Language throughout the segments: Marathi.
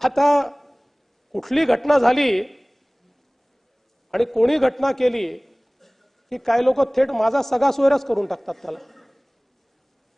आता कुठली घटना झाली आणि कोणी घटना केली की काही लोक थेट माझा सगळा सोयराच करून टाकतात त्याला.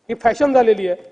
ही फॅशन झालेली आहे.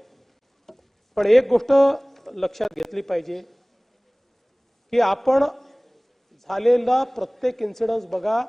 पण एक गोष्ट लक्षात घेतली पाहिजे की आपण झालेला प्रत्येक इन्सिडन्स बघा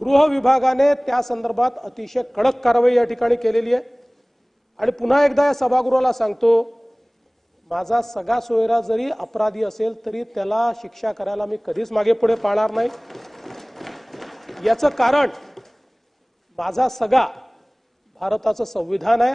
गृह विभागाने त्या संदर्भात अतिशय कडक कारवाई या ठिकाणी केलेली आहे. आणि पुन्हा एकदा या सभागृहाला सांगतो माझा सगळा सोयरा जरी अपराधी असेल तरी त्याला शिक्षा करायला मी कधीच मागे पुढे पाळणार नाही. याचं कारण माझा सगळा भारताचं संविधान आहे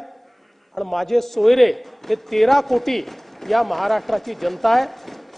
आणि माझे सोयरे हे तेरा कोटी या महाराष्ट्राची जनता आहे.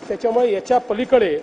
त्याच्यामुळे याच्या पलीकडे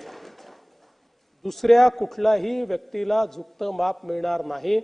दुसऱ्या कुठल्याही व्यक्तीला झुकतं माप मिळणार नाही.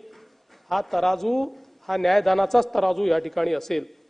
हा तराजू हा न्यायदानाचाच तराजू या ठिकाणी असेल.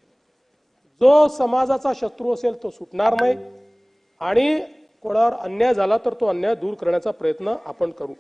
जो समाजाचा शत्रू असेल तो सुटणार नाही आणि कोणावर अन्याय झाला तर तो अन्याय दूर करण्याचा प्रयत्न आपण करू.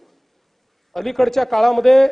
अलीकडच्या काळामध्ये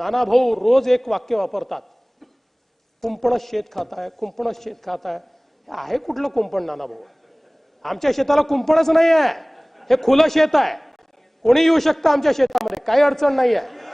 नाना भाऊ रोज एक वाक्य वापरतात. कुंपण शेत खात आहे कुंपण शेत खात आहे हे आहे कुठलं कुंपण नाना भाऊ आमच्या शेताला कुंपणच नाही आहे हे खुलं शेत आहे. कोणी येऊ शकतं आमच्या शेतामध्ये? काही अडचण नाही आहे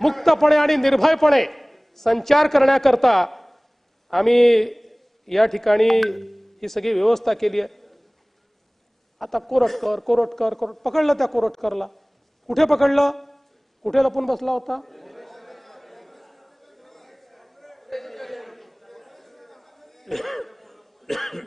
मुक्तपणे आणि निर्भयपणे संचार करण्याकरता आम्ही या ठिकाणी ही सगळी व्यवस्था केली आहे. आता कोरटकर कोरटकर कोरट पकडलं त्या कोरटकरला. कुठे पकडलं? कुठे लपून बसला होता?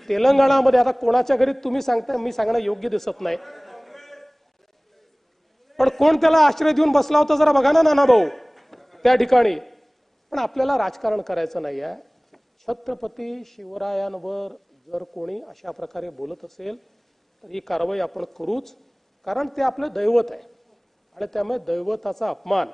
तेलंगणामध्ये आता कोणाच्या घरी तुम्ही सांगताय मी सांगणं योग्य दिसत नाही. पण कोण त्याला आश्रय देऊन बसला होता जरा बघा ना नाना भाऊ त्या ठिकाणी. पण आपल्याला राजकारण करायचं नाही आहे छत्रपती शिवरायांवर जर कोणी अशा प्रकारे बोलत असेल तर ही कारवाई आपण करूच कारण ते आपलं दैवत आहे. आणि त्यामुळे दैवताचा अपमान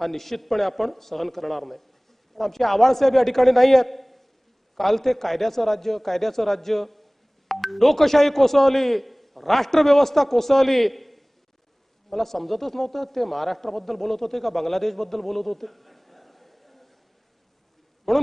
हा निश्चितपणे आपण सहन करणार नाही. पण आमचे आवाळसाहेब या ठिकाणी नाही आहेत. काल ते कायद्याचं राज्य कायद्याचं राज्य लोकशाही कोसळली राष्ट्रव्यवस्था कोसळली. मला समजतच नव्हतं ते महाराष्ट्राबद्दल बोलत होते का बांगलादेशबद्दल बोलत होते?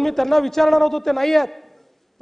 मी त्यांना विचारणार होतो ते नाही आहेत.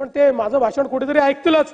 पण ते माझं भाषण कुठेतरी ऐकतीलच.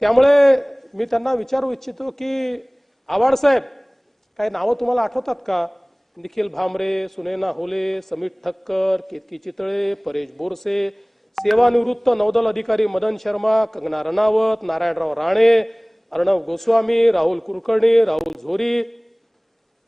त्यामुळे मी त्यांना विचारू इच्छितो की आवाडसाहेब काही नावं तुम्हाला आठवतात का? निखिल भामरे सुनेना होले समीर ठक्कर केतकी चितळे परेश बोरसे सेवानिवृत्त नौदल अधिकारी मदन शर्मा कंगना रणावत नारायणराव राणे अर्णव गोस्वामी राहुल कुलकर्णी राहुल झोरी.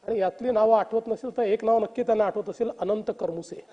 आणि यातली नावं आठवत नसेल तर एक नाव नक्की त्यांना आठवत असेल अनंत करमुसे.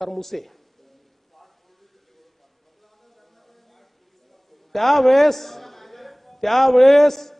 करमुसे त्यावेळेस त्यावेळेस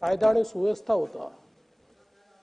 कायदा आणि सुव्यवस्था होता.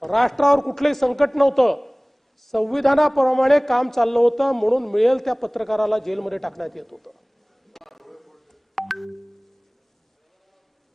राष्ट्रावर कुठलंही संकट नव्हतं. संविधानाप्रमाणे काम चाललं होतं म्हणून मिळेल त्या पत्रकाराला जेलमध्ये टाकण्यात येत होतं.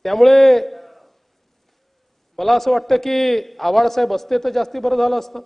त्यामुळे मला असं वाटतं की आव्हाडसाहेब असते तर जास्ती बरं झालं असतं.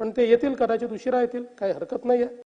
पण ते येतील कदाचित उशिरा येतील काही हरकत नाही आहे